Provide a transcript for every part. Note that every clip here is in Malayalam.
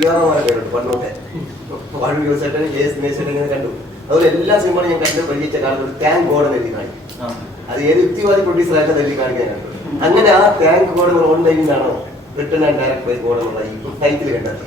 പിയാറോമാരെ പേരുണ്ട് പണ്ടൊക്കെ വാഴ യൂസേട്ടൻ കെ എസ് ദിനേശേട്ടൻ ഇങ്ങനെ കണ്ടു. അതുപോലെ എല്ലാ സിനിമകളും ഞാൻ കണ്ട് പരിചയിച്ച കാലത്ത് ഒരു താങ്ക് ഗോഡ് എഴുതി കാണിക്കും. അത് ഏത് യുക്തിവാദി പ്രൊഡ്യൂസർ ആയിട്ട് എഴുതി കാണിക്കാനാണ്. അങ്ങനെ ആ താങ്ക് ഗോഡ് ഓൺലൈനിൽ നിന്നാണോ return and direct by god എന്നുള്ള ഈ ടൈറ്റിൽ കണ്ടത്?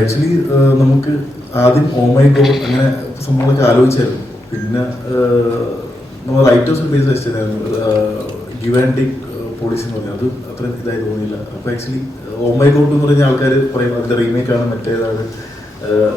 ആക്ച്വലി നമുക്ക് ആദ്യം ഓമൈ ഗോഡ് അങ്ങനെ സംഭവങ്ങളൊക്കെ ആലോചിച്ചായിരുന്നു. പിന്നെ നമ്മൾ റൈറ്റേഴ്സ് ബേസ് വെച്ചിട്ടുണ്ടായിരുന്നു ഗിവ് ആൻഡ് ടേക്ക് പോളിസി എന്ന് പറഞ്ഞാൽ അത് അത്ര ഇതായി തോന്നിയില്ല. അപ്പോൾ ആക്ച്വലി ഓമൈ മൈ ഗോഡ് എന്ന് പറഞ്ഞ ആൾക്കാർ പറയും അതിന്റെ റീമേക്ക് ആണ് മറ്റേതാണ്.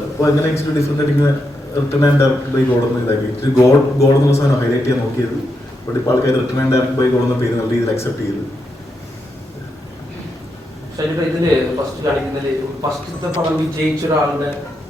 അപ്പോൾ അങ്ങനെ ആക്ച്വലി ഡിഫറെന്റ് ആയിട്ട് ഇങ്ങനെ return and direct by god എന്ന് ഇതാക്കി. ആക്ച്വലി ഗോഡ് ഗോഡ് എന്നുള്ള സാധനം ഹൈലൈറ്റ് ചെയ്യാൻ നോക്കിയത്. ബട്ട് ഇപ്പോൾ ആൾക്കാർ return and direct by god എന്ന പേര് നല്ല രീതിയിൽ അക്സെപ്റ്റ് ചെയ്തു.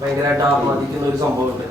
ഭയങ്കരമായിട്ട് ഒരു സംഭവം ഉണ്ട്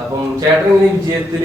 അപ്പം ചേട്ടൻ ഇങ്ങനെ വിജയത്തിൽ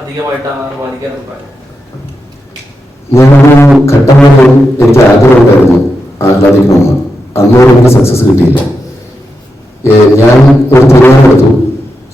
അധികമായിട്ട് ആർമാദിക്കാറുണ്ട് ഞാനൊരു ഘട്ടം വരെ എനിക്ക് ആഗ്രഹം ഉണ്ടായിരുന്നു ആഹ്ലാദിക്കണമെന്ന്. അന്നോട് എനിക്ക് സക്സസ് കിട്ടിയില്ല. ഞാൻ ഒരു തീരുമാനമെടുത്തു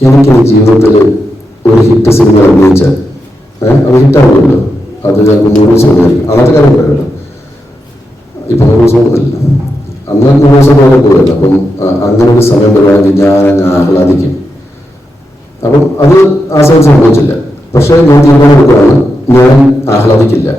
എനിക്ക് എന്റെ ജീവിതത്തിൽ ഒരു ഹിറ്റ് സിനിമ അഭിനയിച്ചാൽ അത് ഹിറ്റാവുമല്ലോ അത് നൂറ് ദിവസം അന്നത്തെ കാര്യം പറയല്ലോ ഇപ്പൊ നൂറ് ദിവസം ഒന്നുമില്ല. അന്ന് നൂറ് ദിവസം പോലെ പോയല്ലോ. അപ്പം അങ്ങനെ ഒരു സമയം വരുവാണെങ്കിൽ ഞാൻ അങ്ങ് ആഹ്ലാദിക്കും. അപ്പം അത് ആ സമയം സംഭവിച്ചില്ല. പക്ഷേ ഞാൻ തീരുമാനമെടുക്കുകയാണ് ഞാൻ ആഹ്ലാദിക്കില്ല.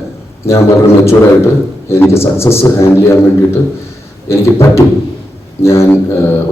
ഞാൻ വളരെ മെച്ചൂർഡായിട്ട് എനിക്ക് സക്സസ് ഹാൻഡിൽ ചെയ്യാൻ വേണ്ടിയിട്ട് എനിക്ക് പറ്റും. ഞാൻ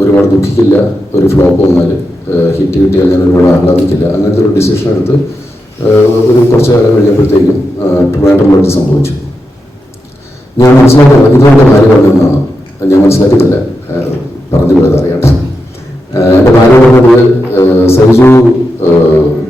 ഒരുപാട് ദുഃഖിക്കില്ല ഒരു ഫ്ലോപ്പ് വന്നാൽ ഹിറ്റ് കിട്ടിയാൽ ഞാൻ ഒരുപാട് ആഹ്ലാദിക്കില്ല. അങ്ങനത്തെ ഒരു ഡിസിഷൻ എടുത്ത് ഒരു കുറച്ച് കാലം കഴിഞ്ഞപ്പോഴത്തേക്കും ട്രിവാൻഡ്രമിലോട്ട് സംഭവിച്ചു. ഞാൻ മനസ്സിലാക്കുന്നത് ഇതുകൊണ്ട് ഭാര്യ പറഞ്ഞതെന്നാണ് ഞാൻ മനസ്സിലാക്കിയിട്ടില്ല പറഞ്ഞു പോയത് അറിയാട്ടെ ആ, എന്റെ ഭാര്യ പറഞ്ഞത് സരിജു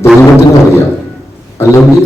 ദൈവത്തിന് അറിയാം. അല്ലെങ്കിൽ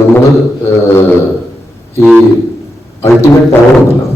നമ്മൾ ഈ അൾട്ടിമേറ്റ് പവർ ഉണ്ടല്ലോ.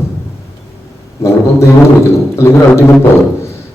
നമ്മളിപ്പം ദൈവം വിളിക്കുന്നു. അല്ലെങ്കിൽ അൾട്ടിമേറ്റ് പവർ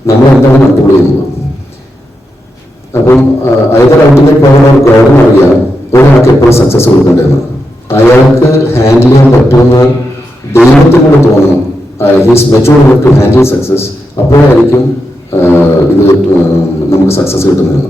നമ്മൾ എന്താണ് കൺട്രോൾ ചെയ്യുന്നത്? അപ്പം അതായത് അൾട്ടിമേറ്റ് പവർ ഓഫ് ഗോഡിന് അറിയാം. ഒരാൾക്ക് എപ്പോഴും സക്സസ് കൊടുക്കേണ്ടതെന്ന് അയാൾക്ക് ഹാൻഡിൽ ചെയ്യാൻ പറ്റുന്ന ദൈവത്തിനോട് തോന്നണം. ഹീസ് ടു ഹാൻഡിൽ സക്സസ് അപ്പോഴായിരിക്കും ഇത് നമുക്ക് സക്സസ് കിട്ടുന്നതെന്ന്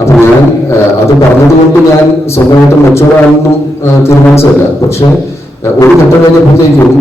അപ്പൊ ഞാൻ അത് പറഞ്ഞതുകൊണ്ട് ഞാൻ സ്വന്തമായിട്ട് മെച്ചൂർഡാണെന്നും തീരുമാനിച്ചതല്ല. പക്ഷെ ഒരു ഘട്ടം കഴിഞ്ഞപ്പോഴത്തേക്കും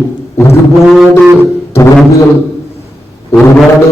ഒരുപാട് തോൽവികൾ ഒരുപാട്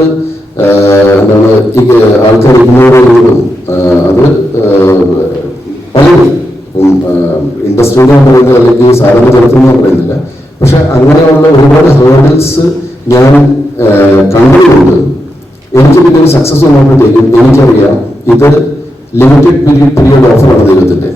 എന്താണ് ഈ ആൾക്കാർ ഇഗ്നോർ ചെയ്തതും അത് പലരും ഇപ്പം ഇൻഡസ്ട്രി എന്ന് പറയുന്നത് അല്ലെങ്കിൽ സാധാരണ തലത്തിൽ ഞാൻ പറയുന്നില്ല. പക്ഷെ അങ്ങനെയുള്ള ഒരുപാട് ഹേർഡിൽസ് ഞാൻ കണ്ടതുകൊണ്ട് എനിക്ക് പിന്നെ ഒരു സക്സസ് വന്നപ്പോഴത്തേക്കും എനിക്കറിയാം ഇത് ലിമിറ്റഡ് പീരീഡ് പീരീഡ് ഓഫറാണ് ദൈവത്തിന്റെ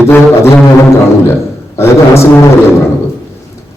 ഇത് അധികം കാലം കാണൂല. അതായത് ആ സിനിമ കാണുന്നത്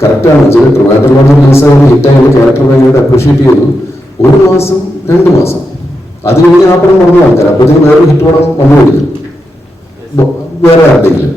കറക്റ്റാണ് പ്രഭാകർ ട്രിവാൻഡ്രം റിലീസായി ഹിറ്റായിട്ട് ക്യാരക്ടർ ഭയങ്കരമായിട്ട് അപ്രീഷിയേറ്റ് ചെയ്തു ഒരു മാസം രണ്ട് മാസം. അത് കഴിഞ്ഞ് ആ പടം വന്നു ആൾക്കാർ. അപ്പോഴത്തേക്കും വേറൊരു ഹിറ്റ് പടം വന്നു ബ- വേറെ ആരുടെയെങ്കിലും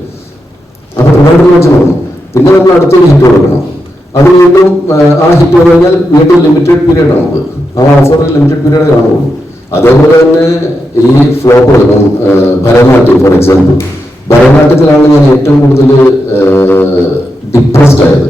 അപ്പൊ പ്രഭാകർ വെച്ച് വന്നു പിന്നെ നമ്മൾ അടുത്തൊരു ഹിറ്റ് കൊടുക്കണം അത് വീണ്ടും ആ, ഹിറ്റ് വന്നു കഴിഞ്ഞാൽ വീണ്ടും ലിമിറ്റഡ് പീരീഡ് ആണ് ആ ഓഫറിൽ ലിമിറ്റഡ് പീരീഡ് കാണുള്ളൂ അതേപോലെ തന്നെ ഈ ഫ്ലോപ്പ് ഭരതനാട്യം ഫോർ എക്സാമ്പിൾ ഭരതനാട്യത്തിലാണ് ഞാൻ ഏറ്റവും കൂടുതൽ ഡിപ്രസ്ഡ് ആയത്.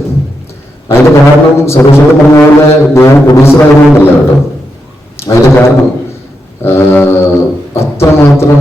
അതിന്റെ കാരണം സുരേഷ് പറഞ്ഞ പോലെ ഞാൻ പ്രൊഡ്യൂസർ ആയതുകൊണ്ടല്ല കേട്ടോ. അതിന്റെ കാരണം അത്രമാത്രം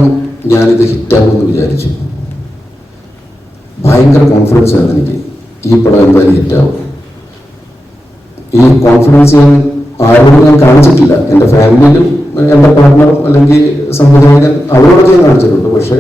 ഞാനിത് ഹിറ്റാകുമെന്ന് വിചാരിച്ചു. ഭയങ്കര കോൺഫിഡൻസ് ആയിരുന്നു എനിക്ക്. ഈ പടം എന്തായാലും ഹിറ്റാവും. ഈ കോൺഫിഡൻസ് ഞാൻ ആരോടും ഞാൻ കാണിച്ചിട്ടില്ല. എന്റെ ഫാമിലിയിലും എന്റെ പാർട്ട്ണറും അല്ലെങ്കിൽ സംവിധായകൻ അവരോടൊക്കെ ഞാൻ കാണിച്ചിട്ടുണ്ട്. പക്ഷേ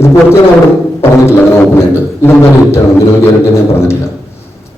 ഇത് പുറത്തേ അവർ പറഞ്ഞിട്ടില്ല അങ്ങനെ ഓപ്പണായിട്ട്. ഇതെന്തായാലും ഹിറ്റാണ് മിനിമം ഗ്യാരണ്ടി ഞാൻ പറഞ്ഞിട്ടില്ല.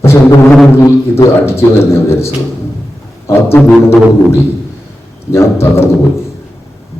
പക്ഷെ എന്റെ ഉള്ളിനുള്ളിൽ ഇത് അടിക്കുമെന്ന് ഞാൻ വിചാരിച്ചത്. അത് വീണതോടുകൂടി ഞാൻ തകർന്നു പോയി.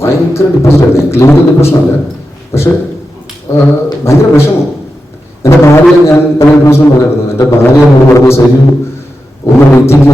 ഭയങ്കര ഡിപ്രഷൻ ആയിരുന്നു. ക്ലിനിക്കൽ ഡിപ്രഷൻ അല്ല. പക്ഷെ ഭയങ്കര വിഷമം. എന്റെ ഭാര്യ ഞാൻ പല ഡിപ്രഷനും പറയുന്നത് എന്റെ ഭാര്യ എന്നോട് പറഞ്ഞ സജു ഒന്ന് റീത്തിങ്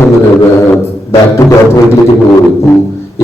ബാക്ക് ടു കോർപ്പറേറ്റിലേക്ക് പോകും ഇപ്പം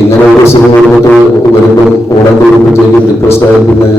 ഇങ്ങനെ ഓരോ സിനിമ വരുമ്പോൾ വരുമ്പം ഓടാൻ പോകുമ്പോഴത്തേക്കും ഡിപ്രസ്ഡ് ആയാൽ പിന്നെ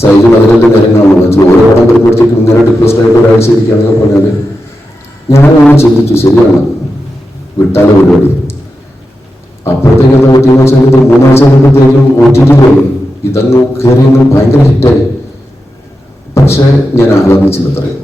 സൈജു അതിനെല്ലാം കാര്യങ്ങളാണ് വെച്ചാൽ ഓരോ പടം വരുമ്പോഴത്തേക്കും ഇങ്ങനെ ഡിപ്രസ്ഡ് ആയിട്ട് ഒരാഴ്ച ഇരിക്കുകയാണെന്ന് പറഞ്ഞാൽ ഞാൻ അങ്ങനെ ചിന്തിച്ചു ശരിയാണ്. വിട്ടാലോ പരിപാടി. അപ്പോഴത്തേക്കും എന്താ പറ്റിയെന്ന് വെച്ചാൽ ഇത് മൂന്നാഴ്ച കഴിയുമ്പോഴത്തേക്കും ഒ ടി ടി പോയി ഇതങ്ങ് കയറി ഭയങ്കര ഹിറ്റായി പക്ഷേ ഞാൻ ആഹ്ലാദിച്ചില്ല അത്രയും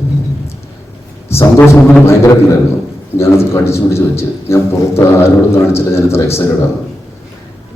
സന്തോഷം ഉള്ളിൽ ഭയങ്കരമായിട്ടുണ്ടായിരുന്നു ഞാനത് കടിച്ചു പിടിച്ച് വെച്ച്. ഞാൻ പുറത്ത് ആരോടും കാണിച്ചില്ല ഞാൻ ഇത്ര എക്സൈറ്റഡ് ആണ്.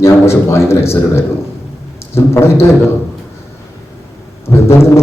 ഞാൻ പക്ഷെ ഭയങ്കര എക്സൈറ്റഡ് ആയിരുന്നു. ഞാൻ പടം ഹിറ്റായല്ലോ അപ്പൊ നമ്മൾ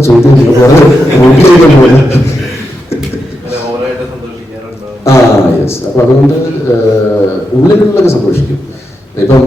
ആ യെസ് അപ്പൊ അതുകൊണ്ട് ഉള്ളിലുള്ളൊക്കെ സന്തോഷിക്കും. ഇപ്പം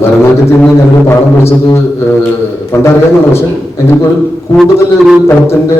ഭരതനാട്യത്തിൽ നിന്ന് ഞാനൊരു പാഠം പഠിച്ചത് ആ, പണ്ടറിയാവുന്നതാണ്. പക്ഷെ എങ്കിൽ പോലും കൂടുതൽ ഒരു പടത്തിന്റെ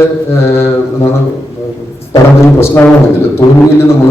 എന്താണ് പടത്തിന് പ്രശ്നമാണെങ്കിൽ തോൽവിയിൽ നമ്മൾ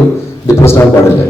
ഡിപ്രസ്ഡ് ആകാൻ പാടില്ല.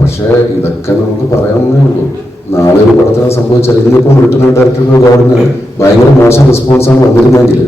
പക്ഷേ ഇതൊക്കെ നമുക്ക് പറയാവുന്നേ ഉള്ളൂ. നാളെ ഒരു പടത്തിന് സംഭവിച്ചാൽ ഇതിനിപ്പം റിട്ടേൺ ഡയറക്ടറുടെ ഗവൺമെന്റ് ഭയങ്കര മോശം റെസ്പോൺസാണ് വന്നിരുന്നെങ്കിൽ.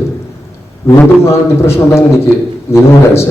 വീണ്ടും ആ ഡിപ്രഷൻ ഉണ്ടാകാൻ എനിക്ക് മിനിമം ഒരാഴ്ച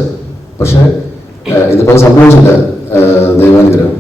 പക്ഷേ ഇന്നിപ്പോൾ അത് സംഭവിച്ചില്ല. ദൈവാനുഗ്രഹം.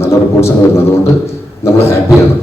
നല്ല റിപ്പോർട്ട്സാണ് വരുന്നത്. അതുകൊണ്ട് നമ്മൾ ഹാപ്പിയാണ്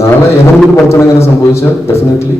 നാളെ ഏതെങ്കിലും ഒരു പ്രവർത്തനം അങ്ങനെ സംഭവിച്ചാൽ ഡെഫിനറ്റ്ലി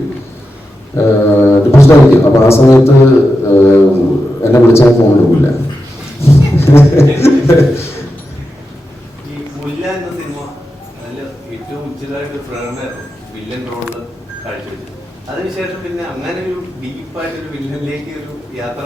ഡിപ്രഷൻ ആയിരിക്കും. അപ്പോൾ ആ സമയത്ത് എന്നെ വിളിച്ചാൽ ഫോൺ എടുക്കില്ല ഈ മുല്ല എന്ന അതിൽ ഏറ്റവും കാഴ്ചവെച്ചത്. അതിനുശേഷം പിന്നെ അങ്ങനെ ഒരു ഡീപ്പായിട്ടൊരു വില്ലനിലേക്ക് ഒരു യാത്ര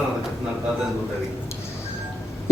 നടത്താതെ എന്തുകൊണ്ടായിരിക്കും?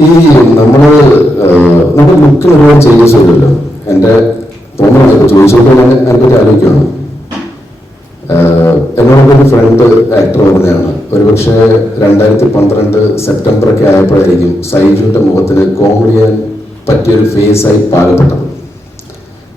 ഈ നമ്മൾ നമ്മുടെ ലുക്കിന് ഒരുപാട് ചേഞ്ചസ് വരുമല്ലോ. എന്റെ തോന്നുന്നു ചോദിച്ചപ്പോൾ ഞാൻ ആലോചിക്കുകയാണ്. എന്നോട് ഒരു ഫ്രണ്ട് ആക്ടർ പറഞ്ഞതാണ് ഒരുപക്ഷെ രണ്ടായിരത്തി പന്ത്രണ്ട് സെപ്റ്റംബർ ഒക്കെ ആയപ്പോഴായിരിക്കും സൈജുവിന്റെ മുഖത്തിന് കോമഡി ചെയ്യാൻ പറ്റിയൊരു ഫേസ് ആയി പാകപ്പെട്ടത്.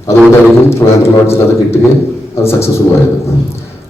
അതുകൊണ്ടായിരിക്കും ട്രിവാൻഡ്രം ലോഡ്ജിൽ അത് കിട്ടുകയും അത് സക്സസ്ഫുൾ ആയത്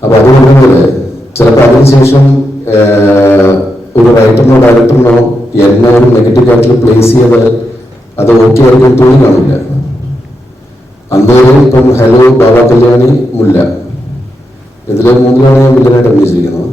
അപ്പൊ അതുകൊണ്ടെങ്കിൽ ചിലപ്പോൾ അതിനുശേഷം ഒരു റൈറ്ററിനോ ഡയറക്ടറിനോ എന്നെ ഒരു നെഗറ്റീവ് ക്യാരക്ടറിൽ പ്ലേസ് ചെയ്ത് അത് ഓക്കെ ആയിരിക്കും തോന്നി കാണില്ല. അന്തേലും ഇപ്പം ഹലോ ബാബ കല്യാണി മുല്ല ഇതിലെ മൂന്നിലാണ് ഞാൻ വില്ലനായിട്ട് അഭിനയിച്ചിരിക്കുന്നത്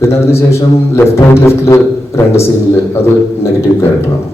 പിന്നെ അതിനുശേഷം ലെഫ്റ്റ് റൈറ്റ് ലെഫ്റ്റിൽ രണ്ട് സീനിൽ അത് നെഗറ്റീവ് ക്യാരക്ടറാണ്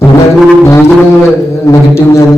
പിന്നെ അതിനൊരു ഒരു ഭീകര നെഗറ്റീവ് ഞാൻ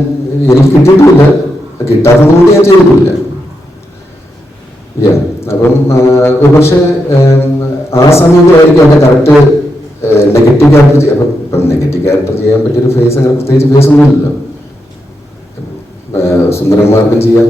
എനിക്ക് കിട്ടിയിട്ടില്ല. കിട്ടാത്തത് കൊണ്ട് ഞാൻ ചെയ്തിട്ടില്ല. അപ്പം പക്ഷേ ആ സമയത്തായിരിക്കും എന്റെ കറക്റ്റ് നെഗറ്റീവ് ക്യാരക്ടർ ചെയ്യാം ഇപ്പം നെഗറ്റീവ് ക്യാരക്ടർ ചെയ്യാൻ പറ്റിയൊരു ഫേസ് അങ്ങനെ പ്രത്യേകിച്ച് ഫേസ് ഒന്നുമില്ലല്ലോ സുന്ദരന്മാർക്കും ചെയ്യാം.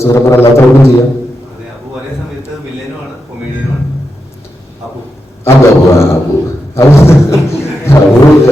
സുന്ദരന്മാരല്ലാത്തവർക്കും സുന്ദരന്മാർ അല്ലാത്തവർക്കും ചെയ്യാം അപ്പൊ. അപ്പൊ അപ്പൊ.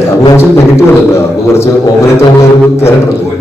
അപ്പൊ അപ്പൊ നെഗറ്റീവ് അല്ലല്ലോ. അപ്പൊ കുറച്ച് ഓമനത്തുള്ള ഒരു ക്യാരക്ടർ അല്ലേ?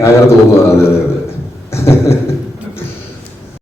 അങ്ങനെ തോന്നുന്നു അതെ അതെ അതെ.